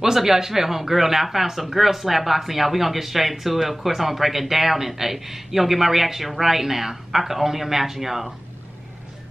What's up, y'all? It's your home girl. Now I found some girl slap boxing, y'all. We gonna get straight into it. Of course, I'm gonna break it down and hey, you gonna get my reaction right now. I can only imagine, y'all.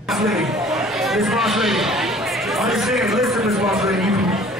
Boss lady, Miss Boss Lady, understand, listen, Miss Boss Lady,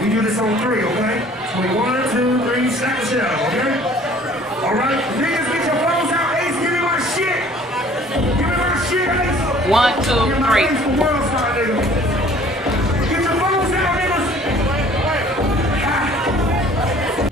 we do this on three, okay? So one, two, three, slap the shit out, okay? All right, niggas, get your phones out, Ace, give me my shit. Give me my shit, Ace. One, two, Give me my three.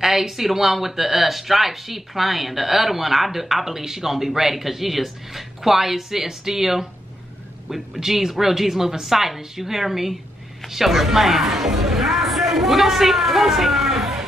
Hey, you see the one with the uh, stripes? She playing. The other one, I do. I believe she gonna be ready because she just quiet, sitting still. With G's, real G's moving silence. You hear me? Show her playing. Now I say We gonna see. We're gonna see.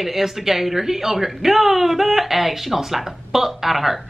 An instigator. He over here. No, that. Hey, she gonna slap the fuck out of her.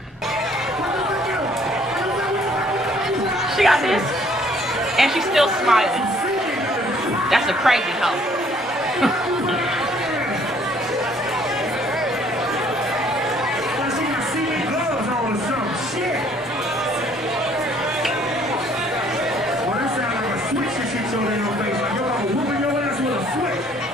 She got this, and she's still smiling. That's a crazy hoe.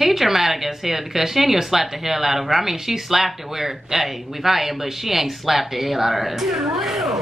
she dramatic as hell because she ain't even slapped the hell out of her. I mean, she slapped it where, hey, we fighting, but she ain't slapped the hell out of her. Get real.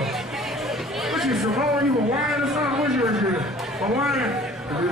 What you, Samoan? You Hawaiian or something? What you, what you? Hawaiian? All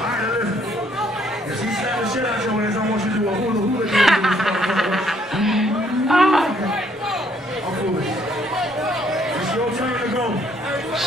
right, listen. If she slap the shit out your ass,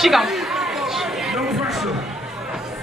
She gon' No pressure.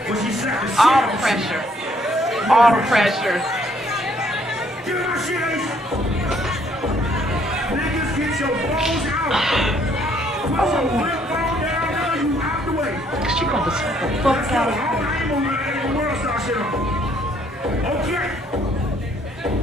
But she slapped the all the pressure, all the pressure. Me my. Niggas, get your balls out. Put your oh. flip phone down now, you out the way. She gonna the fuck out of her. I ain't gonna I ain't world star shit on. Okay.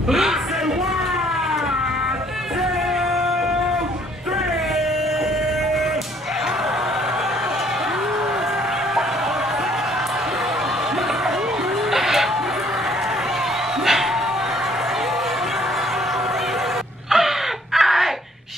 I say one,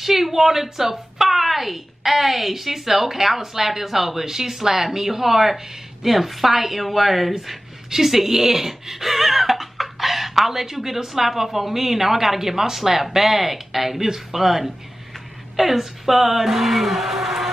she wanted to fight. Hey, she said, okay, I'm gonna slap this hoe, but she slapped me hard. Then fighting words. She said, yeah. I'll let you get a slap off on me. Now I gotta get my slap back. Hey, this funny. It's funny.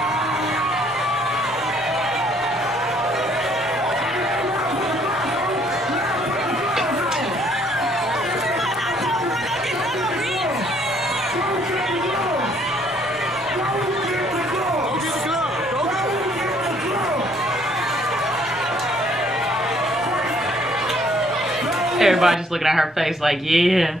Everybody just looking at her face like, yeah.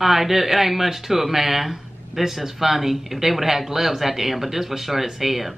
I did. it ain't much to it, man. This is funny. If they would have had gloves at the end, but this was short as hell.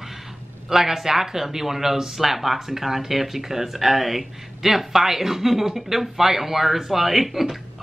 Like I said, I couldn't be one of those slap boxing contests because, hey, them fighting, them fighting words, like,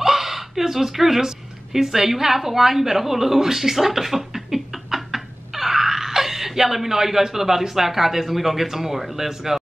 this was crucial. He said, you half Hawaiian, you better hula hoop. She slapped the fuck. Y'all let me know how you guys feel about these slap contests and we gonna get some more. Let's go.